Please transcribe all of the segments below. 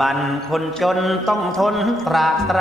มันคนจนต้องทนตรากตร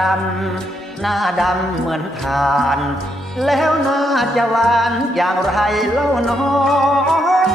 ำหน้าดำเหมือนทาน แล้วน่าจะหวานอย่างไรเล่าน้อง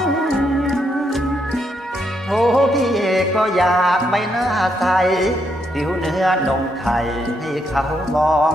โอ้พี่ก็อยากใบหน้าใสผิวเนื้อนงไข่ให้เขามอง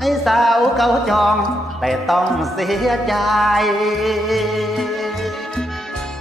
ให้สาวเขาจอง แต่ต้องเสียใจ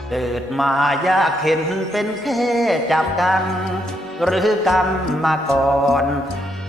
เกิดมายากเห็นเป็นแค่จับกัน หรือกรรมมาก่อน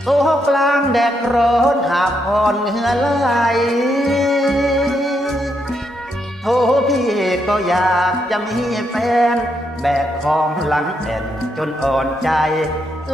ตัวกลางแดดร้อนหาพรเหงื่อไหลโทพี่ก็อยากจะมีแฟน แบกของหลังแอ่นจนอ่อนใจ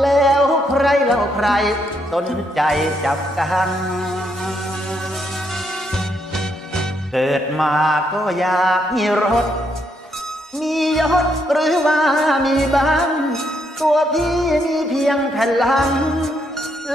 แล้วใครเล่าใครสนใจจับกัน เกิดมาก็อยากมีรถ มียศหรือว่ามีบ้าง ตัวพี่มีเพียงแผ่นหลัง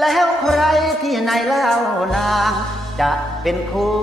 แล้วใครที่ไหนเล่านาง จะเป็นคู่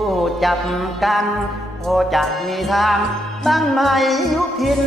จับกันพอจะมีทางบ้างไหมยุพิน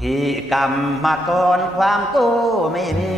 ที่กรรมมาก่อนความโก้ไม่มี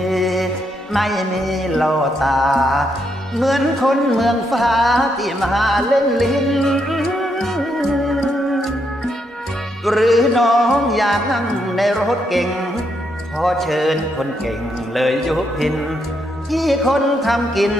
ไม่มีโลตา เหมือนคนเมืองฟ้าที่มาเล่นลิ้น หรือน้องอยากนั่งในรถเก่ง ขอเชิญคนเก่งเลยยุพิน ที่คนทำกิน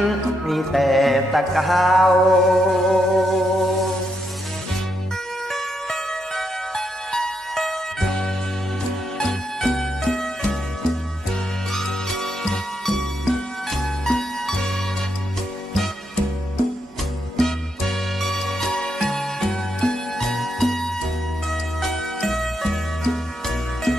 มีแต่ตะกาว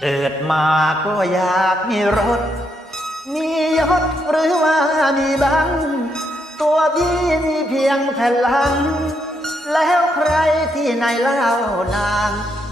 เกิดมาก็อยากมีรถ มียศหรือว่ามีบัง ตัวพี่มีเพียงแผ่นหลัง แล้วใครที่ไหนเล่านาง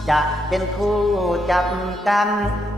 จะเป็นคู่จับกัน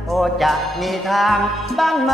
โอจะมีทางบ้างไหม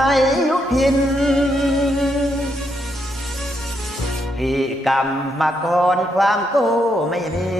ยุพินพี่กรรมมาก่อนความกู้ไม่มี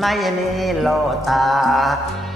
ไม่มีโลตา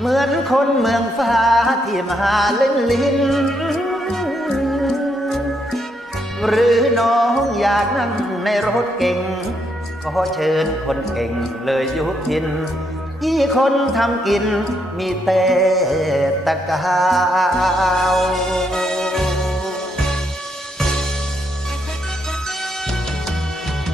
เหมือนคนเมืองฟ้าที่มาเล่นลิ้น หรือน้องอยากนั่งในรถเก่ง ก็เชิญคนเก่งเลยยุพินที่คนทำกินมีแต่ตะกาว